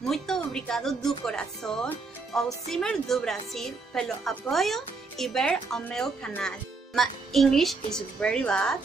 Muito obrigado do coração ao Simmer do Brasil pelo apoio e ver ao meu canal. My English is very bad,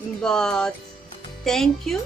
but thank you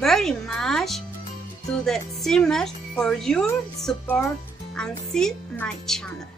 very much to the Simmers for your support and see my channel.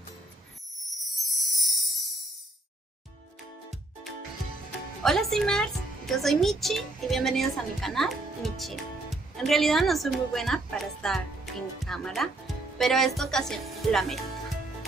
Hola Simmers, yo soy Michi y bienvenidos a mi canal Michi. En realidad no soy muy buena para estar en cámara, pero esta ocasión lo amerita,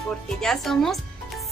porque ya somos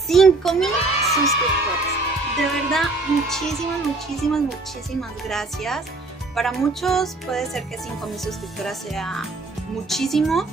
5000 suscriptores. De verdad, muchísimas, muchísimas, muchísimas gracias. Para muchos puede ser que 5000 suscriptoras sea muchísimo,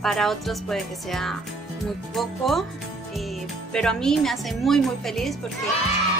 para otros puede que sea muy poco, eh, pero a mí me hace muy muy feliz porque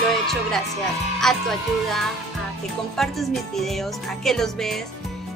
lo he hecho gracias a tu ayuda, a que compartes mis videos, a que los ves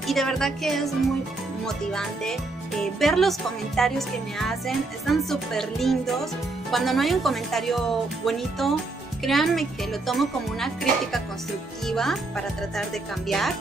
y de verdad que es muy motivante eh, ver los comentarios que me hacen, están súper lindos. Cuando no hay un comentario bonito, créanme que lo tomo como una crítica constructiva para tratar de cambiar.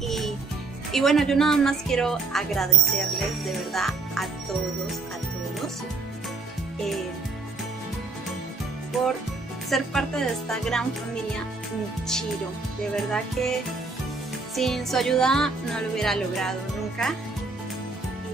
Y, y bueno, yo nada más quiero agradecerles de verdad a todos, a todos, eh, por ser parte de esta gran familia Michiro. De verdad que sin su ayuda no lo hubiera logrado nunca.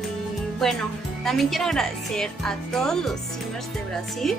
Y bueno, también quiero agradecer a todos los simmers de Brasil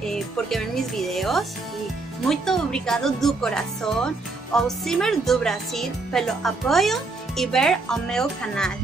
eh, porque ven mis videos y muito obrigado do coração ao simmer do Brasil pelo apoyo y ver ao meu canal.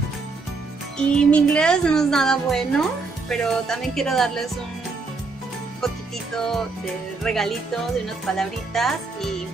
Y mi inglés no es nada bueno, pero también quiero darles un poquitito de regalito de unas palabritas y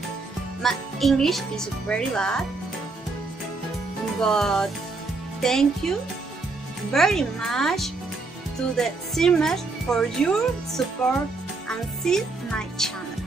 my English is very bad but thank you very much to the Simmers for your support and see my channel.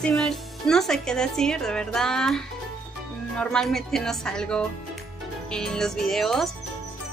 Simmers, no sé qué decir, de verdad. Normalmente no salgo en los videos,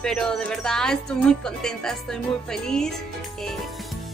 pero de verdad estoy muy contenta, estoy muy feliz. Eh,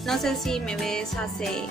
no sé si me ves hace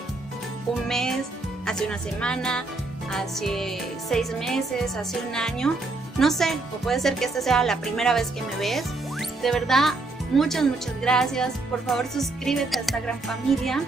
un mes, hace una semana, hace seis meses, hace un año. No sé, o puede ser que esta sea la primera vez que me ves. De verdad, muchas, muchas gracias. Por favor, suscríbete a esta gran familia.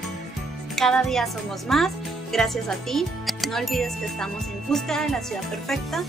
Cada día somos más. Gracias a ti. No olvides que estamos en busca de la ciudad perfecta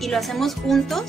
y lo hacemos juntos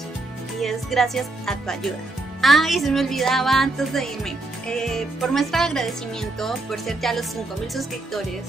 y es gracias a tu ayuda. Ah, se me olvidaba antes de irme. Eh, por muestra de agradecimiento por ser ya los 5000 suscriptores.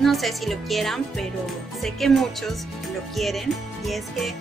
No sé si lo quieran, pero sé que muchos lo quieren. Y es que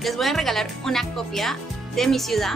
les voy a regalar una copia de mi ciudad.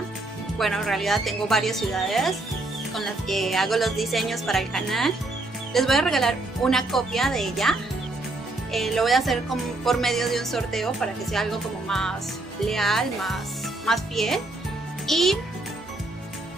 Bueno, en realidad tengo varias ciudades con las que hago los diseños para el canal. Les voy a regalar una copia de ella. Eh, lo voy a hacer por medio de un sorteo para que sea algo como más leal, más, más fiel. Y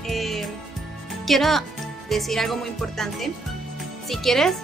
eh, quiero decir algo muy importante. Si quieres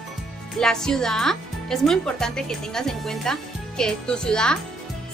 la ciudad, es muy importante que tengas en cuenta que tu ciudad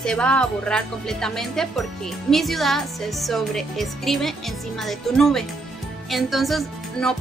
se va a borrar completamente porque mi ciudad se sobreescribe encima de tu nube. Entonces no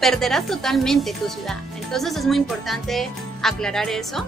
perderás totalmente tu ciudad. Entonces es muy importante aclarar eso,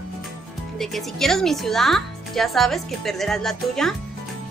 de que si quieres mi ciudad, ya sabes que perderás la tuya.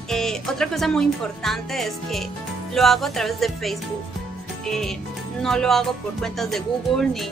Eh, otra cosa muy importante es que lo hago a través de Facebook. Eh, no lo hago por cuentas de Google ni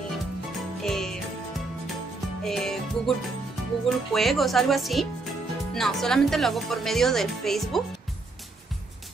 eh, eh, Google, Google Juegos, algo así. No, solamente lo hago por medio del Facebook.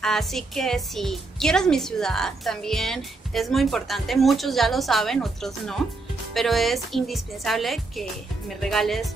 Así que si quieres mi ciudad, también es muy importante. Muchos ya lo saben, otros no. Pero es indispensable que me regales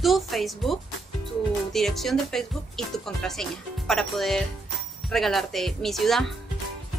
tu Facebook, tu dirección de Facebook y tu contraseña para poder regalarte mi ciudad.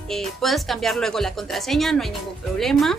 Eh, puedes cambiar luego la contraseña, no hay ningún problema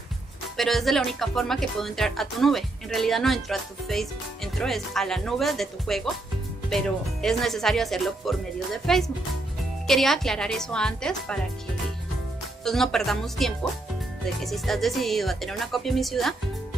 pero es de la única forma que puedo entrar a tu nube. En realidad no entro a tu Facebook, entro es a la nube de tu juego, pero es necesario hacerlo por medio de Facebook. Quería aclarar eso antes para que pues, no perdamos tiempo, de que si estás decidido a tener una copia en mi ciudad,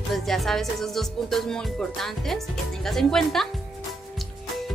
pues ya sabes esos dos puntos muy importantes que tengas en cuenta.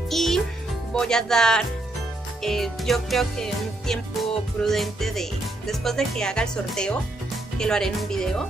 Y voy a dar, eh, yo creo que un tiempo prudente de, después de que haga el sorteo, que lo haré en un video.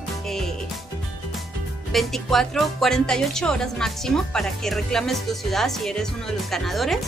24, 48 horas máximo para que reclames tu ciudad si eres uno de los ganadores.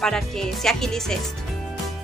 para que se agilice esto.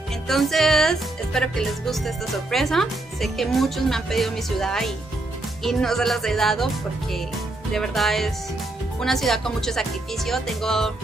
Entonces, espero que les guste esta sorpresa. Sé que muchos me han pedido mi ciudad y, y no se las he dado porque de verdad es una ciudad con mucho sacrificio. Tengo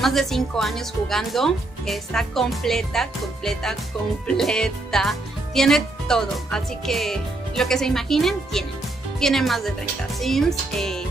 más de 5 años jugando. Está completa, completa, completa. Tiene todo. Así que lo que se imaginen, tiene. Tiene más de 30 sims. Eh,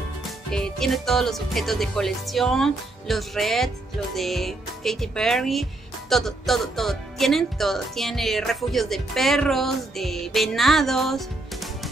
eh, tiene todos los objetos de colección. Los red, los de Katy Perry. Todo, todo, todo. Tienen todo. Tiene refugios de perros, de venados.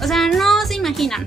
O sea, no se imaginan.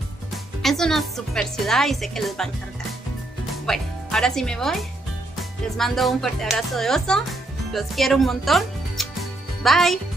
Es una super ciudad y sé que les va a encantar. Bueno, ahora sí me voy. Les mando un fuerte abrazo de oso. Los quiero un montón. Bye.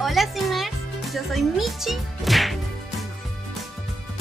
Hola Simmers, yo soy Michi.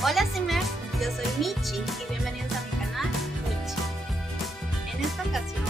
Hola Simmers, yo soy Michi y bienvenidos a mi canal Michi. En esta ocasión...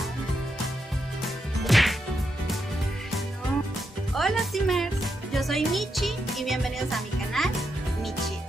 Hola Simmers, yo soy Michi y bienvenidos a mi canal Michi.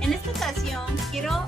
En esta ocasión quiero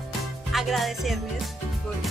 agradecerles porque...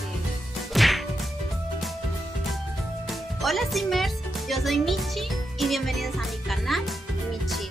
Hola Simmers, yo soy Michi y bienvenidos a mi canal Michi.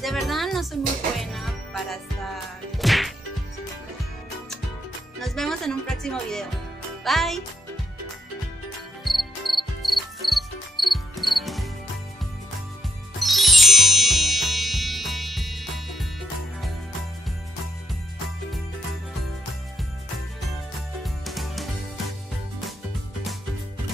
De verdad no soy muy buena para estar... Nos vemos en un próximo video. Bye.